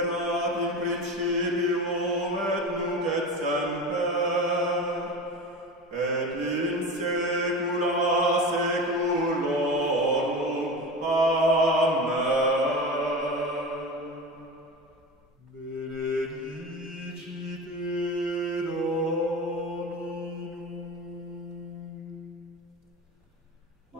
Amen.